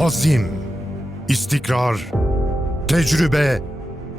azim, istikrar, tecrübe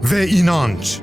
ve inanç.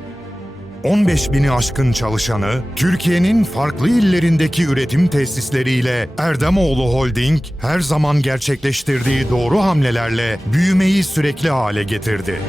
15 bini aşkın çalışanı, Türkiye'nin farklı illerindeki üretim tesisleriyle Erdemoğlu Holding her zaman gerçekleştirdiği doğru hamlelerle büyümeyi sürekli hale getirdi.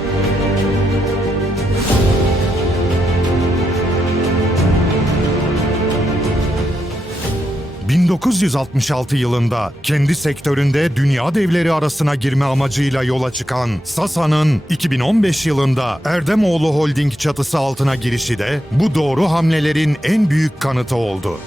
...1966 yılında kendi sektöründe dünya devleri arasına girme amacıyla yola çıkan Sasa'nın 2015 yılında Erdemoğlu Holding çatısı altına girişi de bu doğru hamlelerin en büyük kanıtı oldu.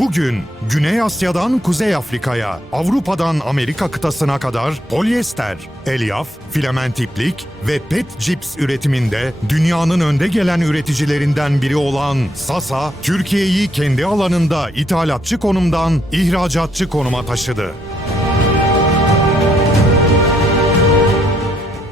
Bugün Güney Asya'dan Kuzey Afrika'ya, Avrupa'dan Amerika kıtasına kadar polyester, elyaf, filament iplik ve pet cips üretiminde dünyanın önde gelen üreticilerinden biri olan Sasa, Türkiye'yi kendi alanında ithalatçı konumdan ihracatçı konuma taşıdı.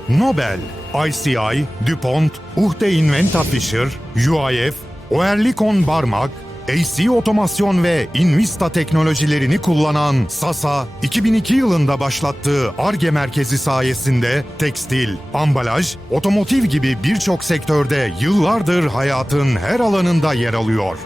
Nobel, ICI, DuPont, Uhde Inventa Fisher, UIF, Oerlikon Barmak, AC Otomasyon ve Invista teknolojilerini kullanan Sasa, 2002 yılında başlattığı ARGE merkezi sayesinde tekstil, ambalaj, otomotiv gibi birçok sektörde yıllardır hayatın her alanında yer alıyor.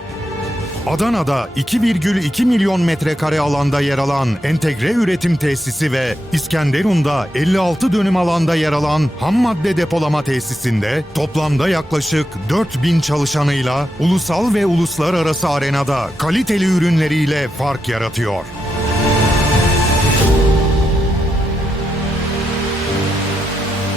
Adana'da 2,2 milyon metrekare alanda yer alan entegre üretim tesisi ve İskenderun'da 56 dönüm alanda yer alan ham madde depolama tesisinde toplamda yaklaşık 4000 çalışanıyla ulusal ve uluslararası arenada kaliteli ürünleriyle fark yaratıyor.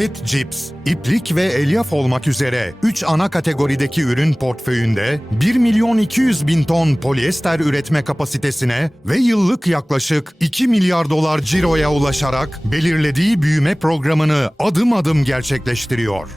Pet Cips, iplik ve elyaf olmak üzere 3 ana kategorideki ürün portföyünde 1 milyon 200 bin ton polyester üretme kapasitesine ve yıllık yaklaşık 2 milyar dolar ciroya ulaşarak belirlediği büyüme programını adım adım gerçekleştiriyor.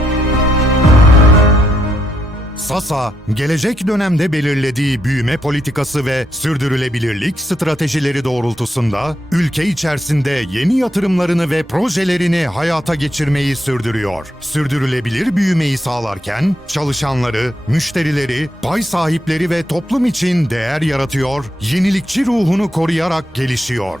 Sasa, gelecek dönemde belirlediği büyüme politikası ve sürdürülebilirlik stratejileri doğrultusunda ülke içerisinde yeni yatırımlarını ve projelerini hayata geçirmeyi sürdürüyor. Sürdürülebilir büyümeyi sağlarken çalışanları, müşterileri, pay sahipleri ve toplum için değer yaratıyor, yenilikçi ruhunu koruyarak gelişiyor.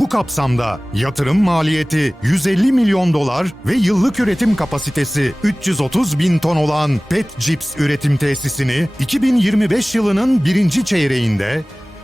Bu kapsamda yatırım maliyeti 150 milyon dolar ve yıllık üretim kapasitesi 330 bin ton olan PET Cips üretim tesisini 2025 yılının birinci çeyreğinde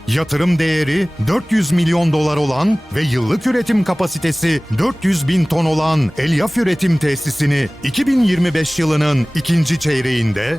Yatırım değeri 400 milyon dolar olan ve yıllık üretim kapasitesi 400 bin ton olan elyaf üretim tesisini 2025 yılının ikinci çeyreğinde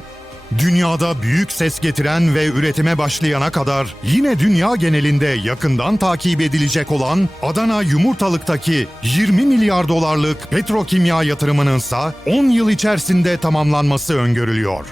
Dünyada büyük ses getiren ve üretime başlayana kadar yine dünya genelinde yakından takip edilecek olan Adana Yumurtalık'taki 20 milyar dolarlık petrokimya yatırımınınsa 10 yıl içerisinde tamamlanması öngörülüyor.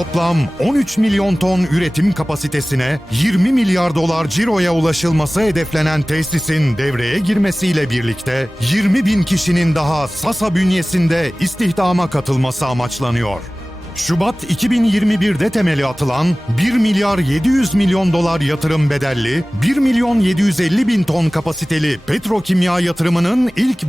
Toplam 13 milyon ton üretim kapasitesine 20 milyar dolar ciroya ulaşılması hedeflenen tesisin devreye girmesiyle birlikte 20 bin kişinin daha Sasa bünyesinde istihdama katılması amaçlanıyor. Şubat 2021'de temeli atılan 1 milyar 700 milyon dolar yatırım bedelli 1 milyon 750 bin ton kapasiteli petrokimya yatırımının ilk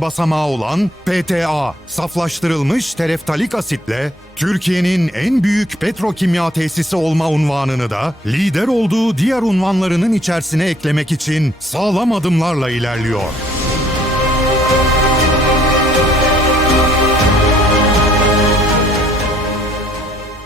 basamağı olan PTA, saflaştırılmış tereftalik asitle Türkiye'nin en büyük petrokimya tesisi olma unvanını da lider olduğu diğer unvanlarının içerisine eklemek için sağlam adımlarla ilerliyor.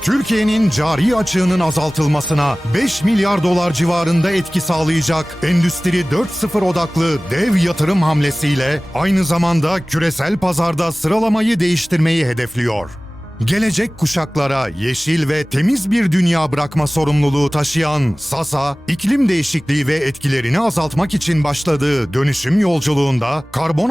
Türkiye'nin cari açığının azaltılmasına 5 milyar dolar civarında etki sağlayacak Endüstri 4.0 odaklı dev yatırım hamlesiyle aynı zamanda küresel pazarda sıralamayı değiştirmeyi hedefliyor. Gelecek kuşaklara yeşil ve temiz bir dünya bırakma sorumluluğu taşıyan Sasa, iklim değişikliği ve etkilerini azaltmak için başladığı dönüşüm yolculuğunda karbon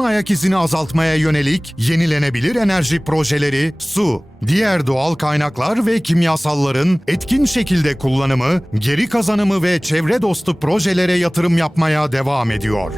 ayak izini azaltmaya yönelik yenilenebilir enerji projeleri, su, diğer doğal kaynaklar ve kimyasalların etkin şekilde kullanımı, geri kazanımı ve çevre dostu projelere yatırım yapmaya devam ediyor.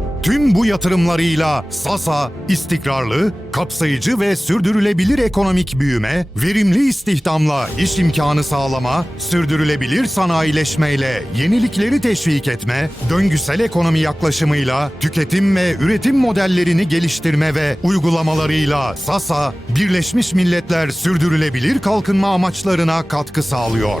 Bu yatırımlarıyla Sasa istikrarlı, kapsayıcı ve sürdürülebilir ekonomik büyüme, verimli istihdamla iş imkanı sağlama, sürdürülebilir sanayileşmeyle yenilikleri teşvik etme, döngüsel ekonomi yaklaşımıyla tüketim ve üretim modellerini geliştirme ve uygulamalarıyla Sasa, Birleşmiş Milletler sürdürülebilir kalkınma amaçlarına katkı sağlıyor.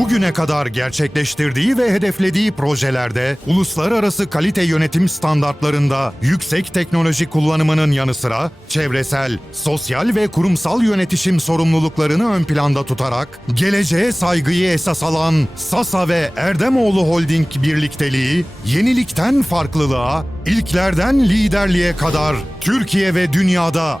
Bugüne kadar gerçekleştirdiği ve hedeflediği projelerde uluslararası kalite yönetim standartlarında yüksek teknoloji kullanımının yanı sıra çevresel, sosyal ve kurumsal yönetişim sorumluluklarını ön planda tutarak geleceğe saygıyı esas alan Sasa ve Erdemoğlu Holding birlikteliği yenilikten farklılığa, ilklerden liderliğe kadar Türkiye ve dünyada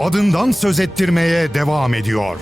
adından söz ettirmeye devam ediyor.